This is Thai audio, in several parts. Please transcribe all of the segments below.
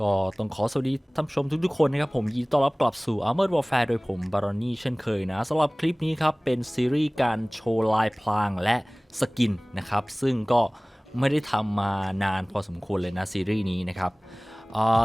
ก็ต้องขอสวัสดีท่านผู้ชมทุกๆคนนะครับ ผมยินดีต้อนรับกลับสู่ Armored Warfare โดยผมบารอนี่เช่นเคยนะสำหรับคลิปนี้ครับ เป็นซีรีส์การโชว์ลายพลางและสกินนะครับ ซึ่งก็ไม่ได้ทำมานานพอสมควรเลยนะซีรีส์นี้นะครับ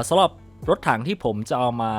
สำหรับรถถังที่ผมจะเอามา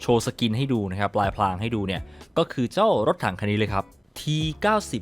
โชว์สกินให้ดูนะครับลายพลางให้ดูเนี่ยก็คือเจ้ารถถังคันนี้เลยครับ T90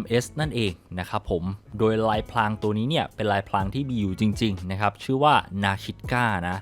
MS นั่นเองนะครับผม โดยลายพลางตัวนี้เนี่ยเป็นลายพลางที่มีอยู่จริงๆนะครับ ชื่อว่านาชิก้านะ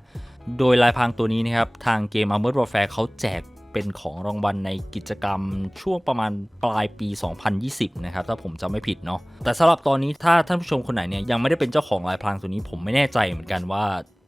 โดยลายพรางตัวนี้นะครับ ทางเกม Armored Warfare เขาแจกเป็นของรางวัลในกิจกรรมช่วงประมาณปลายปี 2020 นะครับ ถ้าผมจำไม่ผิดเนาะ แต่สำหรับตอนนี้ถ้าท่านผู้ชมคนไหนเนี่ยยังไม่ได้เป็นเจ้าของลายพรางตัวนี้ผมไม่แน่ใจเหมือนกันว่า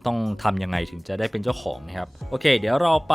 ต้องทำยังไงถึงจะได้เป็นเจ้าของนะครับ โอเค เดี๋ยวเราไป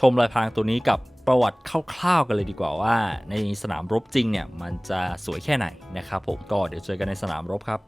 ชมลายพรางตัวนี้กับ ประวัติคร่าวๆกันเลยดีกว่าว่า ในสนามรบจริงเนี่ยมันจะสวยแค่ไหนนะครับผมก็เดี๋ยวเจอกันในสนามรบครับ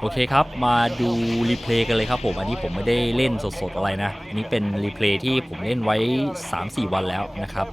โอเคครับ มาดูรีเพลย์กันเลยครับผม อันนี้ผมไม่ได้เล่นสดๆอะไรนะ อันนี้เป็นรีเพลย์ที่ผมเล่นไว้ 3-4 วันแล้วนะครับ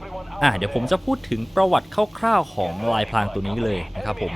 อะเดี๋ยวผมจะพูดถึงประวัติคร่าวๆของลายพรางตัวนี้เลยนะครับผม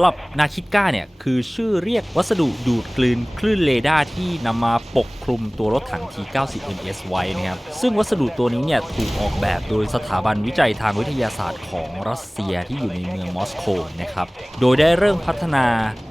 ำหรับนาคิก้าเนี่ย คือชื่อเรียกวัสดุดูดกลืนคลื่นเรดาร์ที่นำมาปกคลุมตัวรถถัง T90 MS ไว้นะครับ ซึ่งวัสดุตัวนี้เนี่ยถูกออกแบบโดยสถาบันวิจัยทางวิทยาศาสตร์ของรัสเซียที่อยู่ในเมืองมอสโกนะครับ โดยได้เริ่มพัฒนา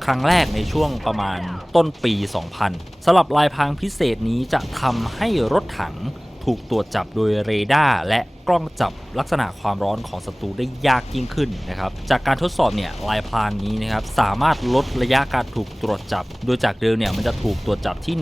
ครั้งแรกในช่วงประมาณต้นปี 2000สำหรับลายพรางพิเศษนี้จะทำให้รถถัง ถูกตรวจจับโดยเรดาร์และกล้องจับลักษณะความร้อนของศัตรูได้ยากยิ่งขึ้นนะครับจากการทดสอบเนี่ยลายพรางนี้นะครับสามารถลดระยะการถูกตรวจจับ โดยจากเดิมเนี่ยมันจะถูกตรวจจับที่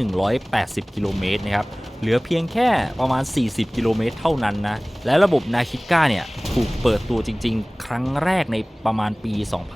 180 กิโลเมตรนะครับเหลือเพียงแค่ประมาณ 40 กิโลเมตรเท่านั้นนะและระบบนาคิก้าเนี่ยถูกเปิดตัวจริง ๆ ครั้งแรกในประมาณปี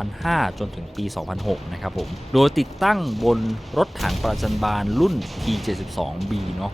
2005 จนถึงปี 2006 นะครับผม โดยติดตั้งบนรถถังประจันบาลรุ่น T72B เนาะ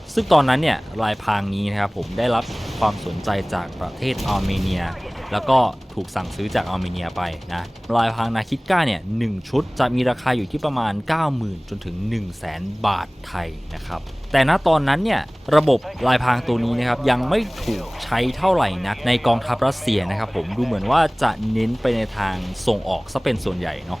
ซึ่งตอนนั้นเนี่ยลายพรางนี้นะครับผมได้รับความสนใจจากประเทศอาร์เมเนีย แล้วก็ถูกสั่งซื้อจากอาร์เมเนียไปนะลายพรางนาคิดก้าเนี่ยหนึ่งชุดจะมีราคาอยู่ที่ประมาณ 90,000 จนถึง 1 0 0 0 0แบาทไทยนะครับแต่ณตอนนั้นเนี่ยระบบลายพรางตัวนี้นะครับยังไม่ถูกใช้เท่าไหร่นักในกองทัพรัสเซียนะครับผมดูเหมือนว่าจะเน้นไปในทางส่งออกซะเป็นส่วนใหญ่เนาะ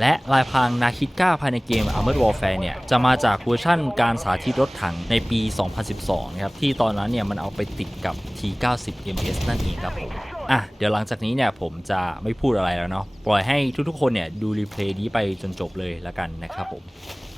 และลายพรางนาคิดก้าภายในเกม Armored Warfare เนี่ย จะมาจากเวอร์ชั่นการสาธิตรถถังในปี 2012 นะครับ ที่ตอนนั้นเนี่ย มันเอาไปติดกับ T90 MS นั่นเองครับผม อะ เดี๋ยวหลังจากนี้เนี่ย ผมจะไม่พูดอะไรแล้วเนาะปล่อยให้ทุกๆคนเนี่ย ดูรีเพลย์นี้ไปจนจบเลยละกันนะครับผม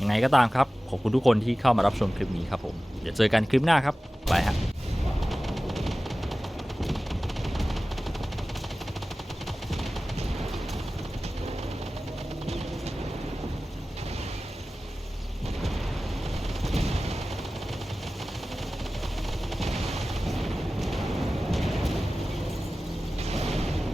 ยังไงก็ตามครับ ขอบคุณทุกคนที่เข้ามารับชมคลิปนี้ครับผม เดี๋ยวเจอกันคลิปหน้าครับบายฮะ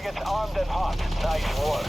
targets armed and hot. Nice work.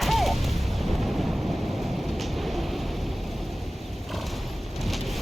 Full.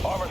Armor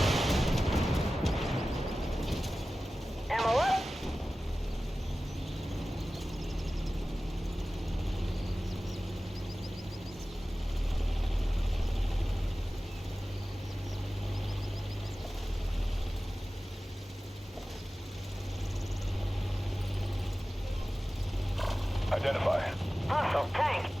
Identify. Hostile tank.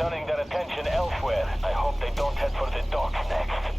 Turning their attention elsewhere. I hope they don't head for the docks next.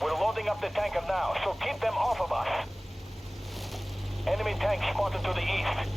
We're loading up the tanker now, so keep them off of us. Enemy tank spotted to the east.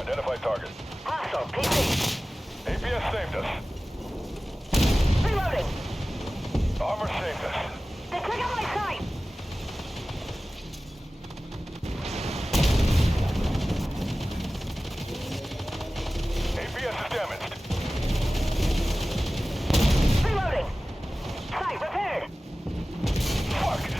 Identify target. Hostile, PC. APS saved us. Reloading. Armor saved us.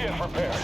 Object prepared.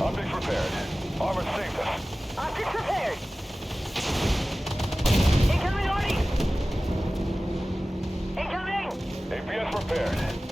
Object prepared. Armor safe. Object prepared. Incoming Arnie! Incoming! APS prepared.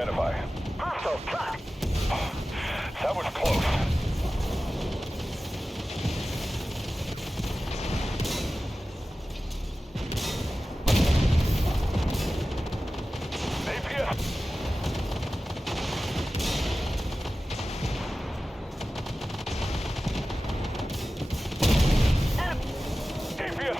Identify. Hostile truck. That was close.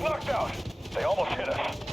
Knocked out. They almost hit us.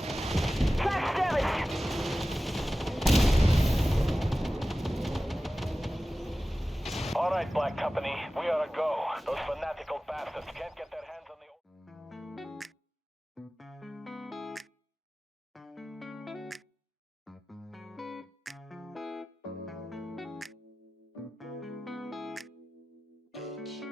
Company, we are a go.